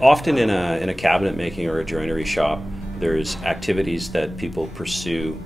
often in a, in a cabinet making or a joinery shop, there's activities that people pursue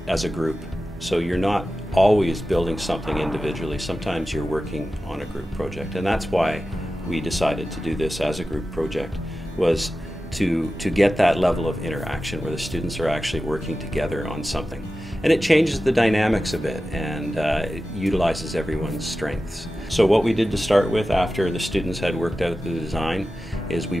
as a group. So you're not always building something individually. Sometimes you're working on a group project. And that's why we decided to do this as a group project was to, to get that level of interaction where the students are actually working together on something. And it changes the dynamics a bit and uh, it utilizes everyone's strengths. So what we did to start with after the students had worked out the design is we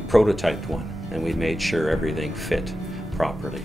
prototyped one and we made sure everything fit properly.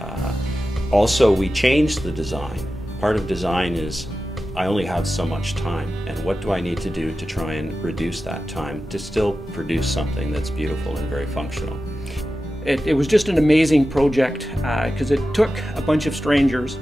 Uh, also, we changed the design. Part of design is I only have so much time, and what do I need to do to try and reduce that time to still produce something that's beautiful and very functional? It, it was just an amazing project because uh, it took a bunch of strangers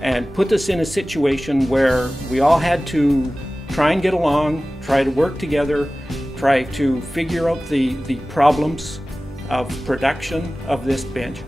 and put us in a situation where we all had to try and get along, try to work together, try to figure out the, the problems of production of this bench.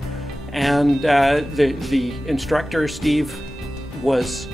And uh, the, the instructor, Steve, was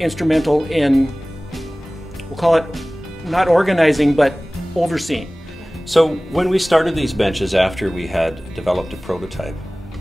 instrumental in, we'll call it not organizing, but overseeing. So when we started these benches after we had developed a prototype,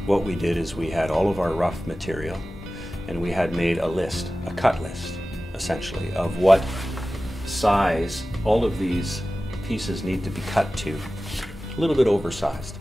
what we did is we had all of our rough material and we had made a list, a cut list, essentially, of what size all of these pieces need to be cut to. A little bit oversized.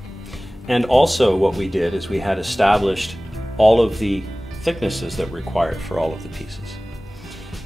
And also what we did is we had established all of the thicknesses that were required for all of the pieces.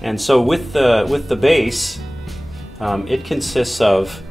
And so with the, with the base, um, it consists of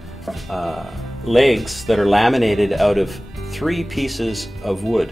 uh, legs that are laminated out of three pieces of wood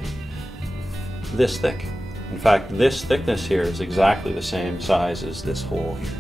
this thick. In fact, this thickness here is exactly the same size as this hole here.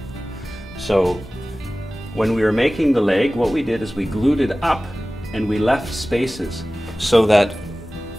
So when we were making the leg, what we did is we glued it up and we left spaces so that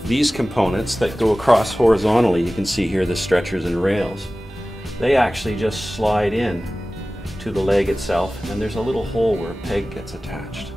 these components that go across horizontally, you can see here the stretchers and rails, they actually just slide in to the leg itself and there's a little hole where a peg gets attached.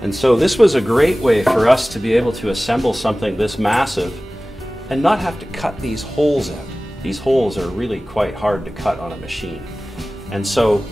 And so this was a great way for us to be able to assemble something this massive and not have to cut these holes out. These holes are really quite hard to cut on a machine. And so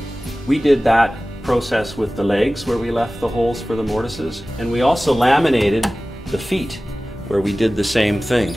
we did that process with the legs where we left the holes for the mortises and we also laminated the feet where we did the same thing.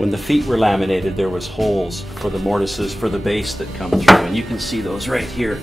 When the feet were laminated, there was holes for the mortises for the base that come through, and you can see those right here,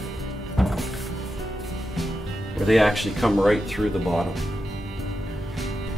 where they actually come right through the bottom.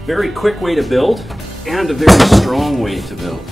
Very quick way to build, and a very strong way to build.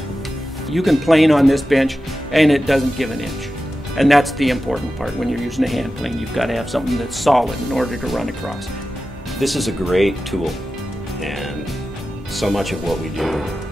You can plane on this bench, and it doesn't give an inch. And that's the important part. When you're using a hand plane, you've got to have something that's solid in order to run across. This is a great tool, and so much of what we do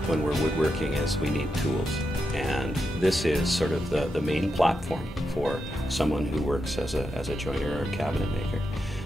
when we're woodworking is we need tools. And this is sort of the, the main platform for someone who works as a, as a joiner or a cabinet maker.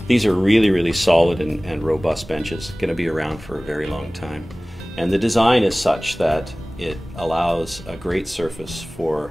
These are really, really solid and, and robust benches, going to be around for a very long time. And the design is such that it allows a great surface for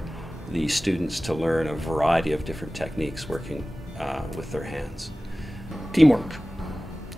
the students to learn a variety of different techniques working uh, with their hands. Teamwork.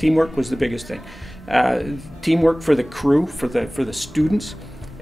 Teamwork was the biggest thing uh, teamwork for the crew, for the for the students,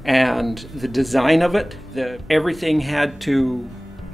and the design of it. The everything had to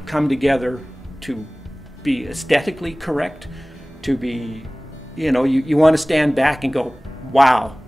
come together to be aesthetically correct, to be, you know, you, you want to stand back and go, wow,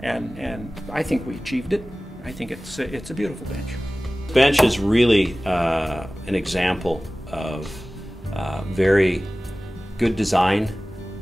and and I think we achieved it. I think it's a, it's a beautiful bench. Bench is really uh, an example of uh, very good design,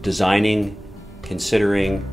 designing, considering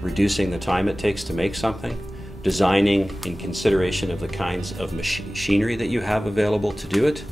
reducing the time it takes to make something, designing in consideration of the kinds of machinery that you have available to do it.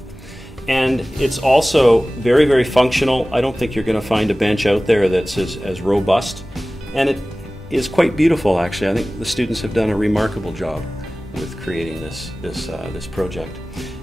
And it's also very, very functional. I don't think you're going to find a bench out there that's as, as robust. And it is quite beautiful, actually. I think the students have done a remarkable job with creating this, this, uh, this project.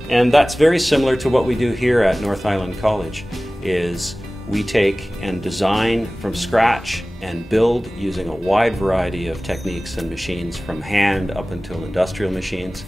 And that's very similar to what we do here at North Island College, is we take and design from scratch and build using a wide variety of techniques and machines from hand up until industrial machines.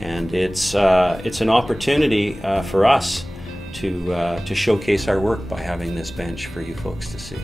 And it's, uh, it's an opportunity uh, for us to, uh, to showcase our work by having this bench for you folks to see.